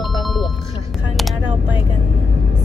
องบางหลวงค่ะ ครั้งนี้เราไปกัน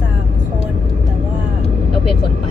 สามคนแต่ว่าเราเป็นคนไป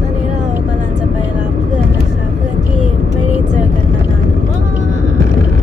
ตอนนี้เรากำลังจะไปรับเพื่อนนะคะ เพื่อนที่ไม่ได้เจอกันมานานมาก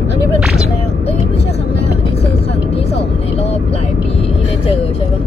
อันนี้เป็นครั้งแรกเอ้ยไม่ใช่ครั้งแรกอันนี้คือครั้งที่สองในรอบหลายปีที่ได้เจอใช่ปะ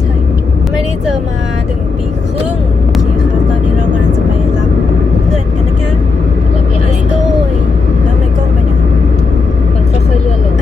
ใช่ ไม่ได้เจอมาถึงปีครึ่งโอเคครับตอนนี้เรากำลังจะไปรับเพื่อนกันนะคะแล้วพี่ไอ้ Let's go แล้วไม่กล้องไปไหนมันค่อยๆเลื่อนลง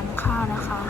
าอยู่ร้านข้าวนะคะ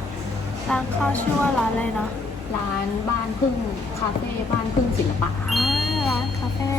ร้านข้าวชื่อว่าร้านอะไรนะร้านบ้านพึ่งคาเฟ่บ้านพึ่งศิลปะอ่าร้านคาเฟ่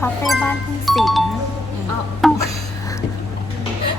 คาเฟ่บ้านพึ่งศิลป์อ้าว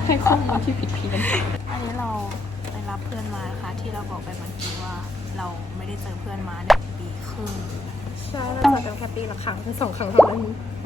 ให้ข้อมูลที่ผิดเพี้ยนอันนี้เราไปรับเพื่อนมานะคะที่เราบอกไปเมื่อกี้ว่าเราไม่ได้เจอเพื่อนมาหนึ่งปีครึ่งใช่ เราเจอกันแค่ปีละครั้งคือสองครั้งเท่านั้น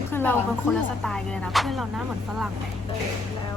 คือเราเป็นคนละสไตล์กันเลยนะเพื่อนเราหน้าเหมือนฝรั่งเลยเออแล้ว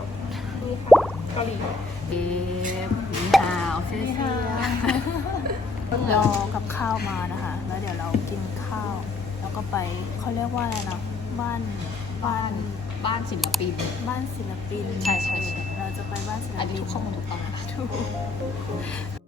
นี่ค่ะเกาหลีเอ๊ะนีฮาวเซี่ยรอกับข้าวมานะคะ แล้วเดี๋ยวเรากินข้าว แล้วก็ไปเขาเรียกว่าอะไรนะบ้านบ้านบ้านศิลปิน บ้านศิลปิน ใช่ใช่ใช่เราจะไปบ้านศิลปินอันนี้ทุกข้อมูลถูกต้องนะคะถูก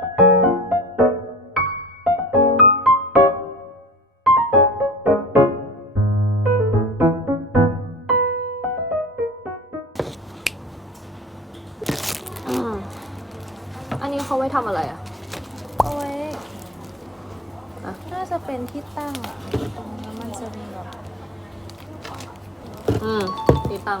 อืมตีตั้ง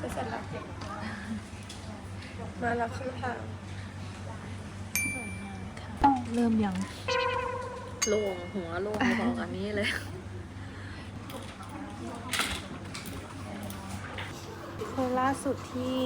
จะเสร็จแล้วมาแล้วครึ่งทางเริ่มยังโล่งหัวโล่งบอกอันนี้เลยคือล่าสุดที่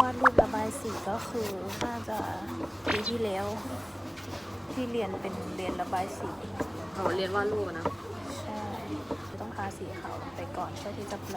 วาดรูประบายสีก็คือน่าจะปีที่แล้ว ที่เรียนเป็นเรียนระบายสี เราเรียนวาดรูปอะนะใช่ต้องทาสีขาวลงไปก่อนเพื่อที่จะไป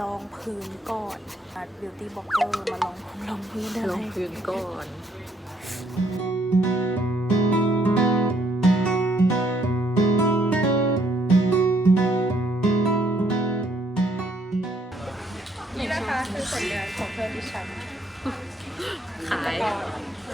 ลองพื้นก่อนอาร์ตบิวตี้บล็อกเกอร์มาลองลองพื้นได้ลงพื้นก่อน นี่นะคะคือผลงานของเพื่อนดิฉันขาย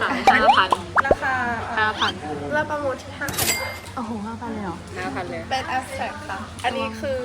ขายห้าพันราคาห้าพัน เราประมูลที่ห้าพันบาท โอ้โหห้าพันเลยเหรอห้าพันเลย เป็น abstract ค่ะ อันนี้คือ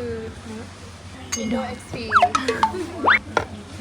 Windows XP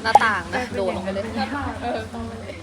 หน้าต่างนะ โดดลงไปเลยหน้าต่างเออต้องไปเลย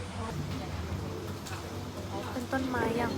เป็นต้นไม้ยัง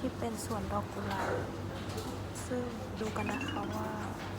ที่เป็นสวนดอกกุหลาบซึ่งดูกันนะคะว่า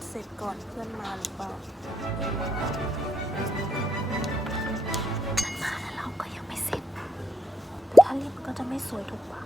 เสร็จก่อนเพื่อนมาหรือเปล่ามันมาแล้วเราก็ยังไม่เสร็จถ้ารีบก็จะไม่สวยถูกปะ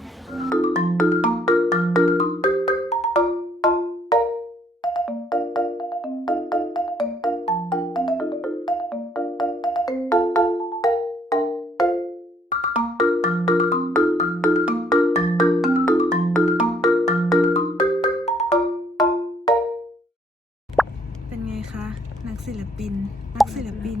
ปิน นักศิลปิน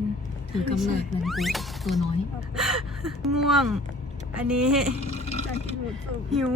ถือกำเนิดมันกูตัวน้อย ง่วง อันนี้ หิว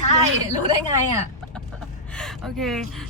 ใช่ รู้ได้ไงอะ โอเค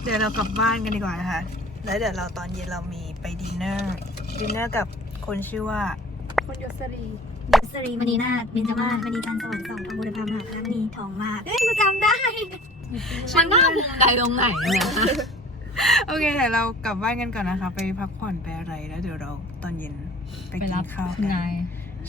เดี๋ยวเรากลับบ้านกันดีกว่านะคะ แล้วเดี๋ยวเราตอนเย็นเรามีไปดินเนอร์ ดินเนอร์กับคนชื่อว่า คนยศรียศรีมณีนาถเบญจมาศมณีจันทร์สวรรค์สองทองบุรพามหาคณมณีทองมากเฮ้ยกูจำได้ มันน่าภูมิใจตรงไหนเนี่ย โอเคเดี๋ยวเรากลับบ้านกันก่อนนะคะ ไปพักผ่อนไปอะไรแล้วเดี๋ยวเราตอนเย็นไปไปกิรับนข้าวคุณกันนาย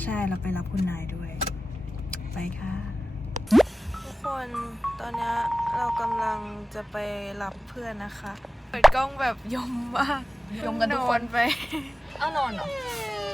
ใช่เราไปรับคุณนายด้วย ไปค่ะ ทุกคนตอนนี้เรากำลังจะไปรับเพื่อนนะคะ เปิดกล้องแบบยมมากยมกันทุกคน อไปเอานอนเหรอ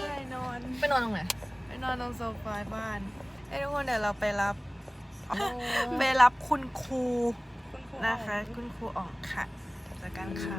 ใช่นอนไปนอนตรงไหนไปนอนตรงโซฟาบ้านไอ้ยทุกคนเดี๋ยวเราไปรับ ไปรับคุณครูนะคะ คุณครูออกค่ะ เจอกันค่ะ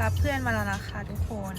รับเพื่อนมาแล้วนะคะทุกคน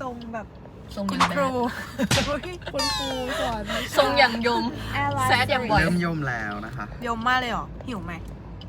ทรงแบบทรงคุอณย่างคแบรูดคุณครูสอนทรงอย่างยมแซดอย่างบ่อยเริ่มย่มแล้วนะคะ ยมมากเลยเหรอ หิวไหม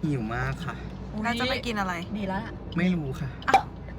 หิวมากค่ะ เราจะไปกินอะไร ดีแล้วล่ะไม่รู้ค่ะ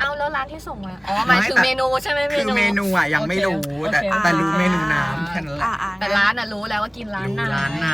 เอาแล้วร้านที่ส่งมาอ๋อหมายถึงไม่แต่ เมนูใช่ไหมเมคือนูเมนูอะยังไม่รู้ โอเคแต่โอเค แต่รู้เมนูน้ำแค่นั้นแหละอ่าอ่าแต่ร้านน่ะรู้แล้วว่ากินร้านรู้ไหนร้านไหน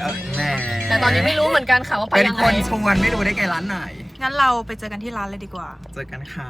เออแหมแต่ตอนนี้ไม่รู้เหมือนกันค่ะว่าไปเป็นยังคไงนชวนไม่รู้ได้ไงร้านไหน งั้นเราไปเจอกันที่ร้านเลยดีกว่าเจอกันค่ะ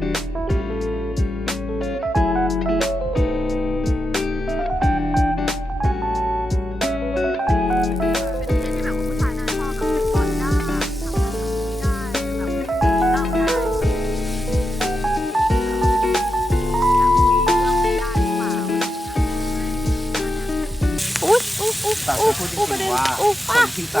แต่จะพูดจริงๆว่าคนที่จะ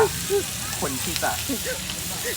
คนที่จะ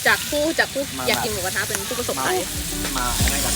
จากผู้จากผู้มาอยากกินหมูกระทะเป็นผู้ประสบมาภัยมาอะไรกัน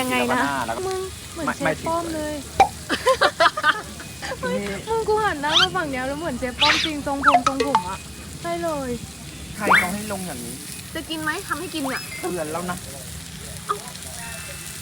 ยังไงนะแล้วก็มึงเหมือนไม่เชไม่ฟถึงป้อมเลยมึงกูหันหน้ามาฝั่งเนี้ยแล้วเหมือนเชฟป้อมจริงทรงผมทรงผมอะใช่เลย ใครเขาให้ลงอย่างนี้ จะกินไหมทำให้กินอะเตือนแล้วนะ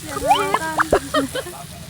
เดี๋ยวทะเลาะกันเ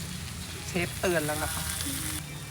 ชฟเตือนแล้วนะคะ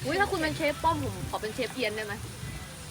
อุ้ยถ้าคุณเป็นเชฟป้อมผมขอเป็นเชฟเอียนได้ไหม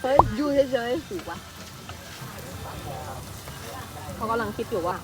เฮ้ยอยู่เฉยถูกปะเขากำลังคิดอยู่ว่า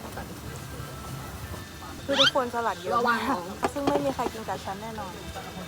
คือทุกคนสลัดเยอะระวัมางกของซึ่งไม่มีใครกินกับฉันแน่นอน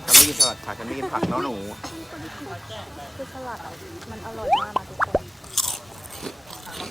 ฉันไม่กินสลัดค่ะฉันไม่กินผักเน้องหนู คือสลัดอะมันอร่อยมากนะทุกคน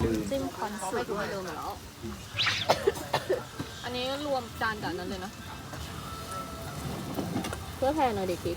ลืมจิ้มคอนขอสุไม่ดถูกไม่เดิมแล้ว อันนี้รวมจานกับอันนั้นเลยนะ เพื่อแทนหน่อยดิคิด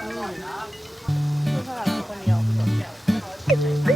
อืมคือสลัดคนเดียว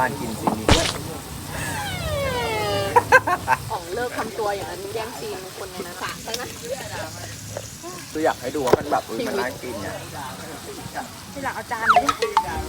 การกินซีนมีด้วยของเลิกทำตัวอย่างนั้นแย่งซีนคนในนั้นฝากซะนะคืออยากให้ดูว่ามันแบบอุ๊ยมันน่ากินเนี่ยที่หลังเอาจานเ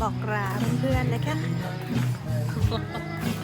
บอกลาเพื่อนๆนะคะ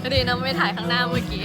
ก็ดีนะไม่ถ่ายข้างหน้าเมื่อกี้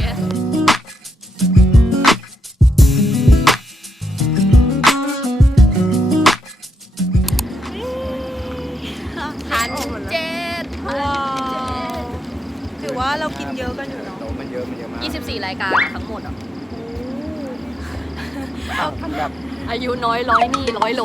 พันเจ็ดว้าวถือว่าเรากินเยอะกันอยู่เนาะโต๊ะมันเยอะมันเยอะมากยี่สิบสี่รายการทั้งหมดอะมันแบบอายุน้อยร้อยนี่ร้อยโล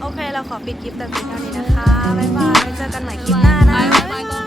โอเค เราขอปิดคลิปแต่เพียงเท่านี้นะคะ บ๊ายบายไว้เจอกันใหม่คลิปหน้านะบ๊ายบายก่อน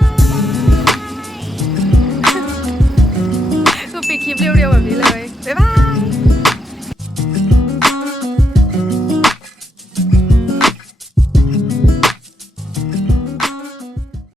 คือปิดคลิปเร็วๆแบบนี้เลย บ๊ายบาย